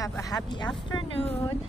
have a happy afternoon.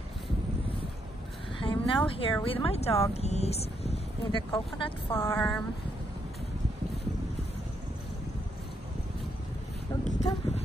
I'm now here with my doggies in the coconut farm. Doggy, come.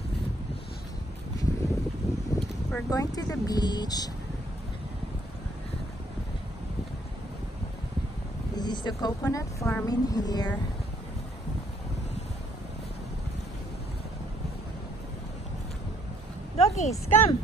We're going to the beach. This is the coconut farm in here. Come!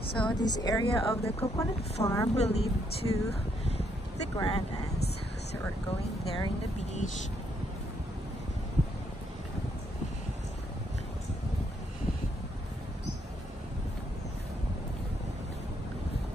So this area of the coconut farm will lead to the Grand Anse. So we're going there in the beach.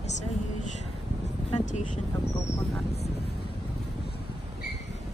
It's a huge plantation of coconuts.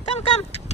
Come, come!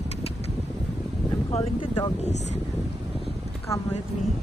Calling the doggies to come with me.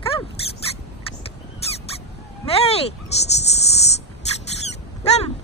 Come! Mary! Come!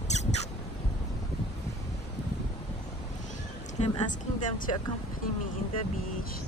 I'm asking them to accompany me in the beach.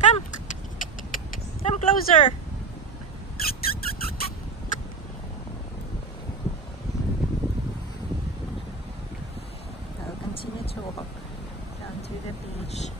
Come! Come closer! To walk down to the beach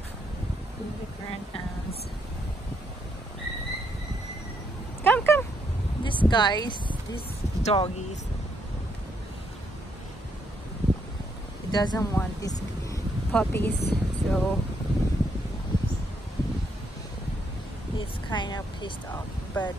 with the Grand. Come, come! These guys, these doggies, he doesn't want these puppies, so he's kind of pissed off. But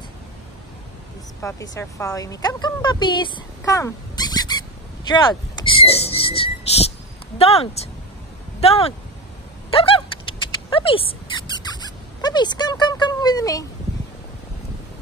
these puppies are following me. Come, come, puppies! Come! Gerald! Don't! Don't! Come, come! Puppies! Puppies, come, come, come with me.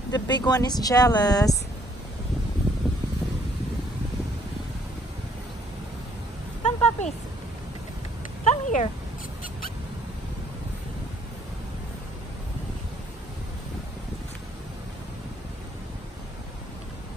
The big one is jealous. Come, puppies. Come here.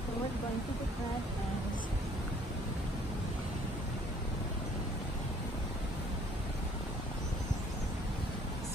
We're going to the Grand Anse.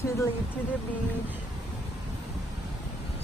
Swiftly to the beach.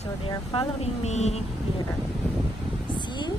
So they are following me here. See?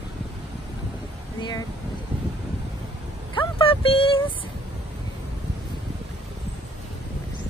They're Come puppies!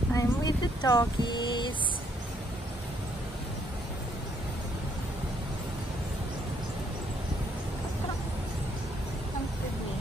I'm with the doggies. Come with me.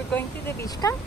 We're going to the beach. Come.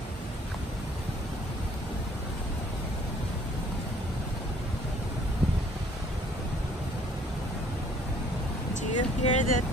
Do you hear that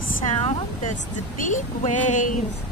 sound? That's the big waves.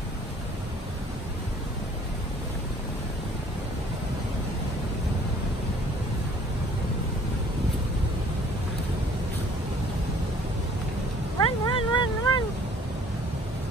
Run, run, run, run.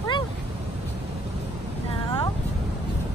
Run. Now,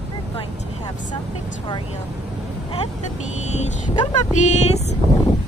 we're going to have some pictorial at the beach. Come, puppies.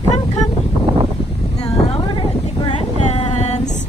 Come, come. Now we're at the Grand Anse.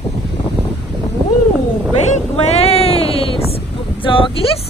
Ooh, big waves. Oh, doggies.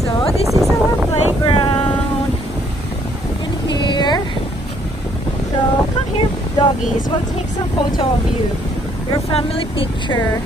So this is our playground in here. So come here, doggies. We'll take some photo of you. Your family picture.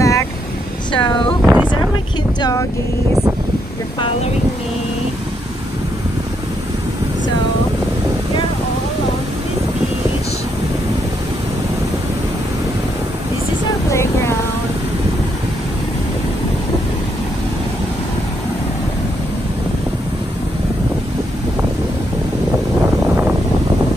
back. So these are my kid doggies. You're following me.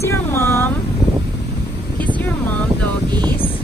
Kiss your mom. Kiss your mom, doggies.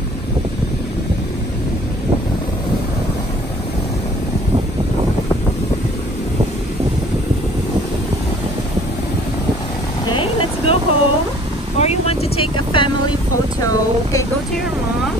Okay, let's go home. Or you want to take a family photo. Okay, go to your mom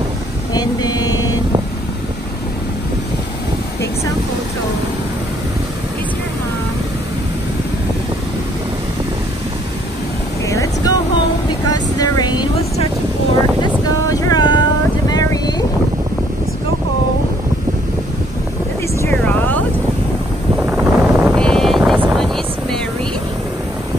and then take some photo.